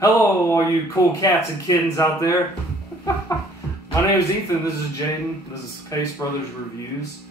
Hello, all you cool cats and kittens out there. My name is Ethan. This is Jaden. This is Pace Brothers Reviews.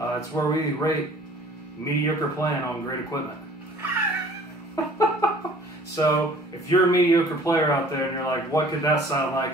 Uh, it's where we rate mediocre playing on great equipment. so, if you're a mediocre player out there and you're like, what could that sound like?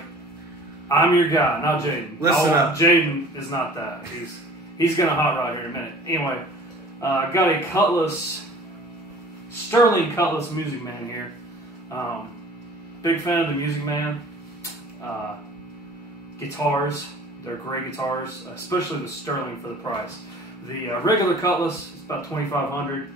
I'm your guy, not Jaden. Listen Oh, up. Jaden is not that. He's he's gonna hot rod here in a minute. Anyway, uh, got a Cutlass, Sterling Cutlass Music Man here. Um, big fan of the Music Man. Uh, guitars, they're great guitars, especially the Sterling for the price. The uh, regular Cutlass is about twenty five hundred.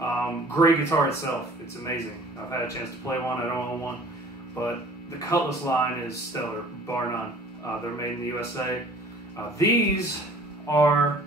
Um, great guitar itself, it's amazing. I've had a chance to play one. I don't own one, but the Cutlass line is stellar, bar none. Uh, they're made in the USA. Uh, these are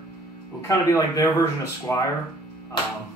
will kind of be like their version of Squier, um,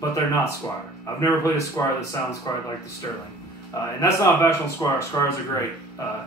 but they're not Squier. I've never played a Squier that sounds quite like the Sterling, uh, and that's not a bash on Squier. Squiers are great, uh,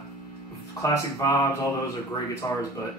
classic vibes. All those are great guitars, but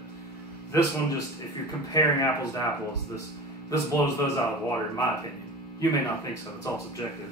this one just if you're comparing apples to apples, this this blows those out of water, in my opinion. You may not think so. It's all subjective.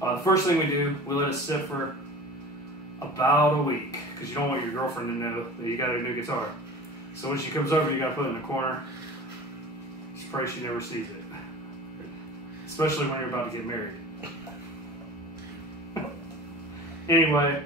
Uh, the first thing we do, we let it sit for about a week because you don't want your girlfriend to know that you got a new guitar. So when she comes over, you got to put it in the corner. Just pray she never sees it, especially when you're about to get married. Anyway,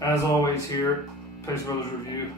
as always here, Pace Brothers Review,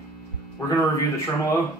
we're going to review the tremolo.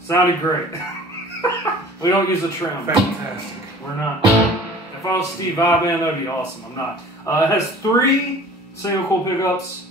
Sounded great. we don't use a trem. Fantastic. We're not. If I was Steve Vai, that'd be awesome. I'm not. Uh, it has three single coil pickups,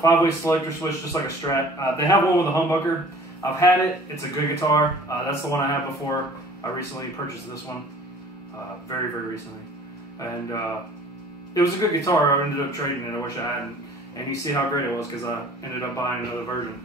five way selector switch, just like a Strat. Uh, they have one with a humbucker. I've had it. It's a good guitar. Uh, that's the one I had before. I recently purchased this one, uh, very very recently, and uh, it was a good guitar. I ended up trading it. I wish I hadn't. And you see how great it was because I ended up buying another version.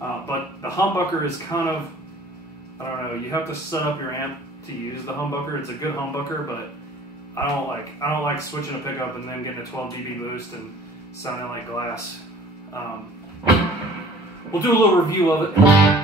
Uh, but the humbucker is kind of I don't know. You have to set up your amp to use the humbucker. It's a good humbucker, but I don't like I don't like switching a pickup and then getting a 12 dB boost and sounding like glass. Um, we'll do a little review of it. I'm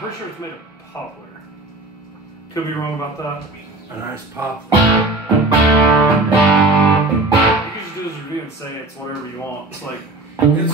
pretty sure it's made of poplar. Could be wrong about that. A nice pop. You can just do this review and say it's whatever you want. It's like It's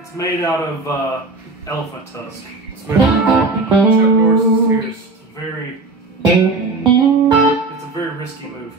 it's made out of uh, elephant tusk. It's with Chuck Norris's tears. It's very. It's a very risky move.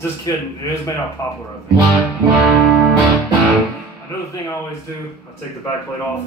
Just kidding. It is made out of poplar, I think. Another thing I always do, I take the back plate off.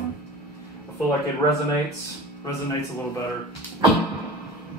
I feel like it resonates. Resonates a little better.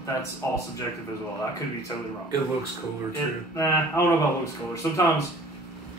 That's all subjective as well. I could be totally wrong. It looks cooler It, too. nah, I don't know about looks cooler. Sometimes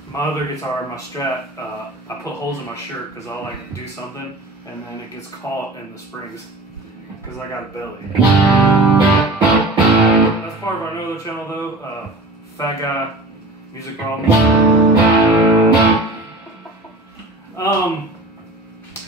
my other guitar, my Strat, uh, I put holes in my shirt because I like do something, and then it gets caught in the springs because I got a belly. That's part of our other channel though. Uh, Fat guy, music problems. Um,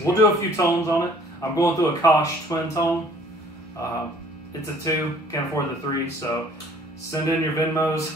we'll do a few tones on it. I'm going through a Koch twin tone. Uh, it's a two, can't afford the three, so send in your Venmos,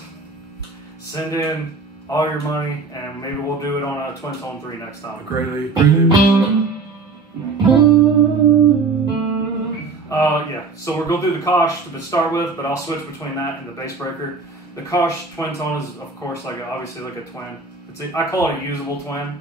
send in all your money, and maybe we'll do it on a twin tone three next time. greatly Uh, yeah, so we're going through the Koch to start with, but I'll switch between that and the bass breaker. The Koch twin tone is, of course, like obviously like a twin. It's a, I call it a usable twin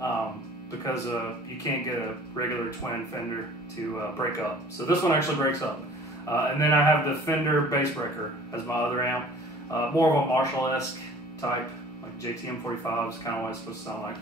um, because uh, you can't get a regular twin Fender to uh, break up. So this one actually breaks up. Uh, and then I have the Fender bass breaker as my other amp. Uh, more of a Marshall-esque type, like JTM 45 is kind of what it's supposed to sound like.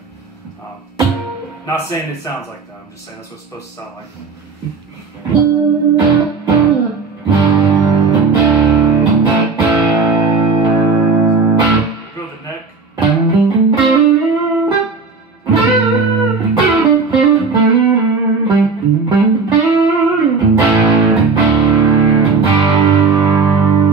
Um, not saying it sounds like that. I'm just saying that's what it's supposed to sound like.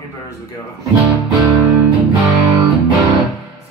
Better as we go.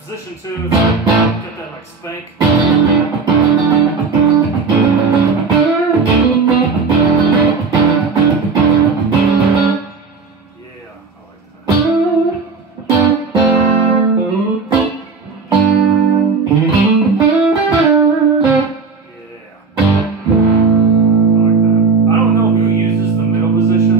Position two, get that like spank.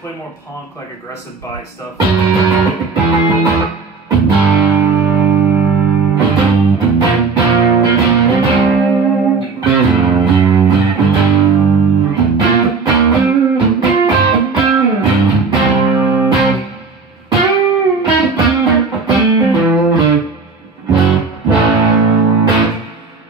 Play more punk, like aggressive bite stuff.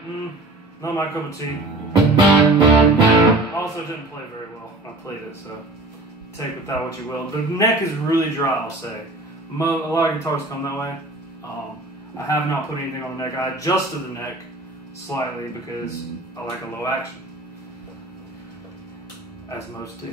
Mm, not my cup of tea. Also didn't play very well. I played it, so take with that what you will. The neck is really dry, I'll say. Mo- a lot of guitars come that way. Um, I have not put anything on the neck. I adjusted the neck slightly because I like a low action, as most do.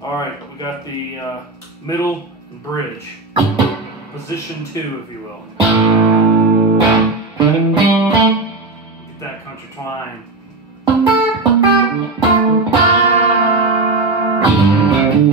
All right, we got the uh, middle bridge, position two, if you will. Get that country twine. You're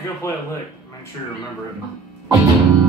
gonna play a lick, make sure you remember it.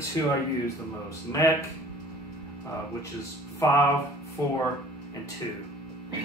Two I use the most. Neck, uh, which is five, four, and two. But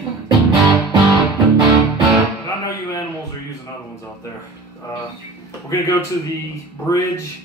I know you animals are using other ones out there. Uh, we're gonna go to the bridge,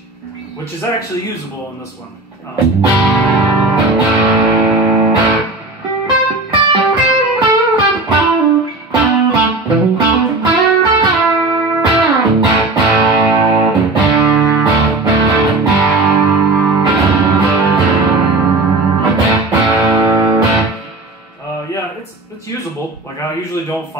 which is actually usable in this one. Um,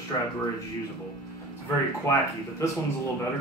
find bridge usable. It's very quacky, but this one's a little better.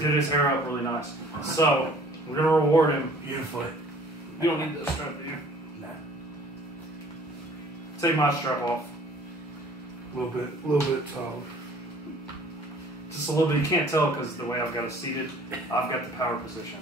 Did his hair up really nice. So we're gonna reward him beautifully. You don't need this strap, do you? Nah. Take my strap off. A little bit, a little bit taller. Just a little bit. You can't tell because the way I've got it seated. I've got the power position.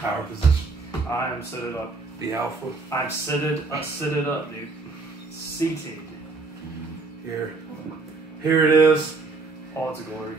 Power position. I am seated up. The alpha. I'm seated, uh, seated up, dude. Seated. Here. Here it is. All its glory.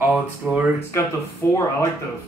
All its glory. It's got the four. I like the.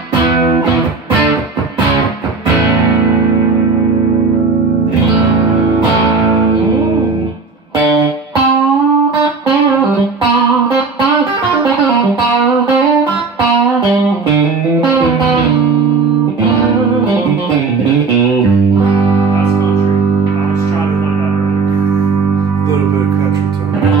Tony.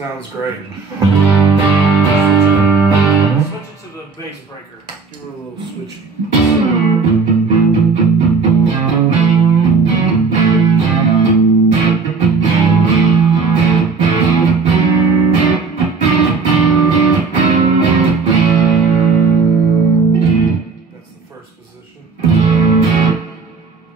Sounds great. Switch it to the bass breaker. Give it a little switchy.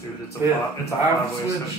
Dude, it's a five, it's a Five five-way switch.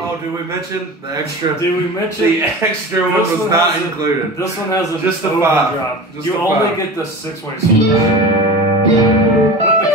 Oh, did we mention the extra? Did we mention The extra one This was one not has a- included. This one has a Just a five. Just you only five. get the six way switch. With the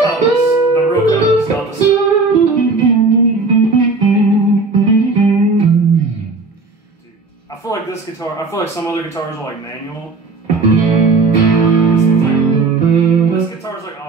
colors. The real colors, not the Dude, I feel like this guitar I feel like some other guitars are like manual. This guitar is like guitar's like automatic.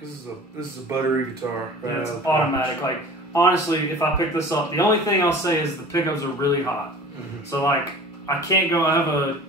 This is a this is a buttery guitar. right it's out of the automatic. Like honestly, if I pick this up, the only thing I'll say is the pickups are really hot. Mm-hmm. So like I can't go. I have a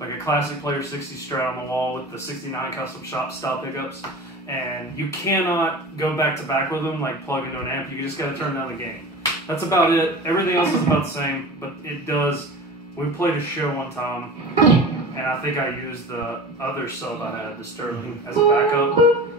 like a classic player 60 strat on the wall with the 69 custom shop style pickups, and you cannot go back to back with them like plug into an amp. You just got to turn down the gain. That's about it. Everything else is about the same, but it does. We played a show one time, and I think I used the other sub I had, the Sterling, mhm. as a backup,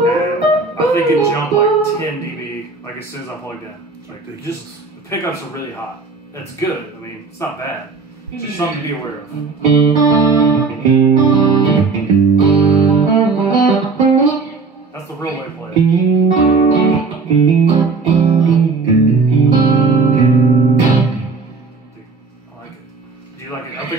and I think it jumped like 10 dB like as soon as I plugged in. Like just the pickups are really hot. It's good. I mean, it's not bad. It's just mhm. something to be aware of. Mm-hmm.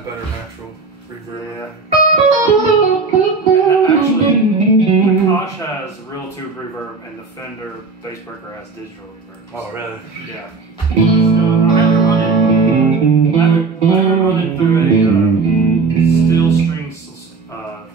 Has better natural reverb. And actually, the Koch has real tube reverb, and the Fender bass breaker has digital reverb. Oh really? Yeah. So, I haven't run it. I haven't, I haven't run it through a uh, steel string, uh,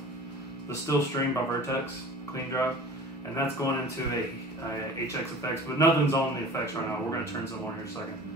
the steel string by Vertex clean drive, and that's going into a, a HX effects, but nothing's on the effects right now. We're gonna turn some on here in a second.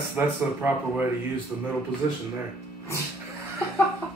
That's that's the proper way to use the middle position there.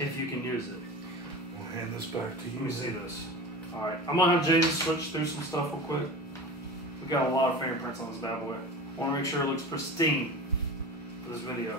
if you can use it. We'll hand this back to Let you. me see this. Alright, I'm gonna have Jason switch through some stuff real quick. We got a lot of fingerprints on this bad boy. Wanna make sure it looks pristine for this video.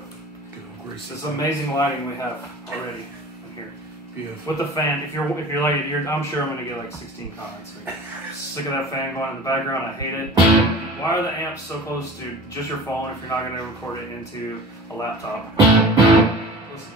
Good old greasy. This amazing lighting we have already in here. Beautiful. With the fan, if you're if you're like you're, I'm sure I'm gonna get like 16 comments. Like, sick of that fan going in the background. I hate it. Why are the amps so close to just your phone if you're not gonna record it into a laptop?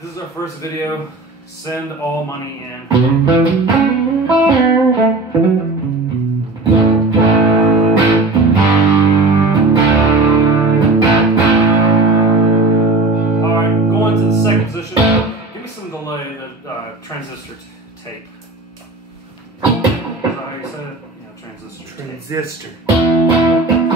This is our first video. Send all money in.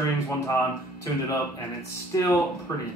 strings one time, tuned it up, and it's still pretty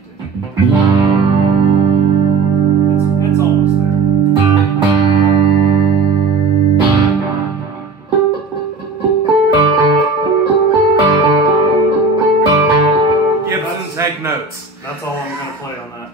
It's, notes. That's all I'm going to play on that.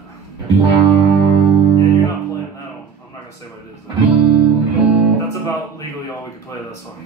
Yeah, you're not playing that one. I'm not going to say what it is. Though. That's about legally all we could play this song.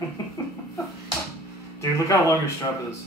Dude, look how long your strap is.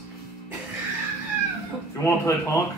If you want to play punk,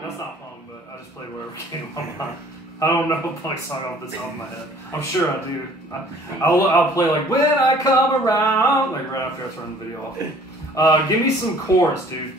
that's not punk, but I just played whatever came to my mind. I don't know a punk song off the top of my head. I'm sure I do. I, I'll, I'll play like "When I Come Around," like right after I turn the video off. Uh, give me some chorus, dude.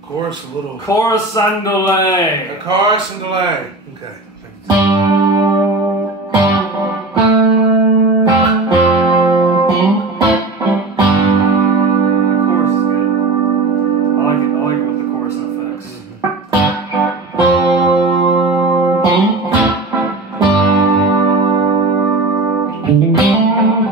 Chorus, a little. Chorus and delay. A delay. chorus and delay. Okay.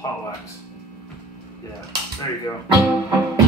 Hot wax. Yeah, there you go.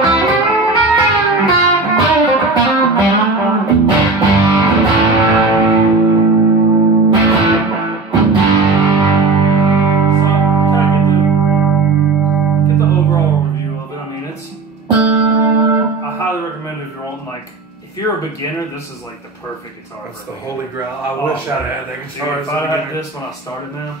The holy grail. I Oh, wish I'd had that guitar if I had this when I started, man,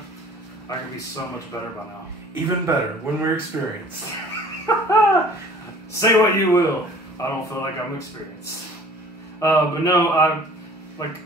I could be so much better by now. Even better when we're experienced. Say what you will. I don't feel like I'm experienced. Uh, but no, I'm like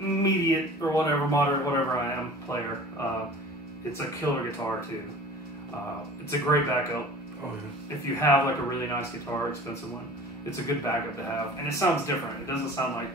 immediate or whatever, moderate, whatever I am player. Uh, it's a killer guitar too. Uh, it's a great backup. Oh, yeah. If you have like a really nice guitar, expensive one, it's a good backup to have. And it sounds different. It doesn't sound like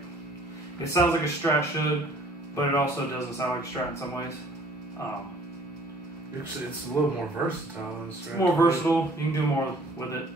it sounds like a Strat should, but it also doesn't sound like a Strat in some ways. Um, It's, it's a little more versatile than It's more versatile. You can do more with it.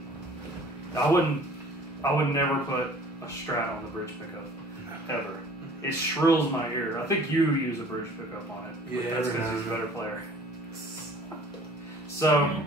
I wouldn't. I would never put a Strat on the bridge pickup ever. It shrills my ear. I think you use a bridge pickup on it. Yeah, that's because he's a better player. So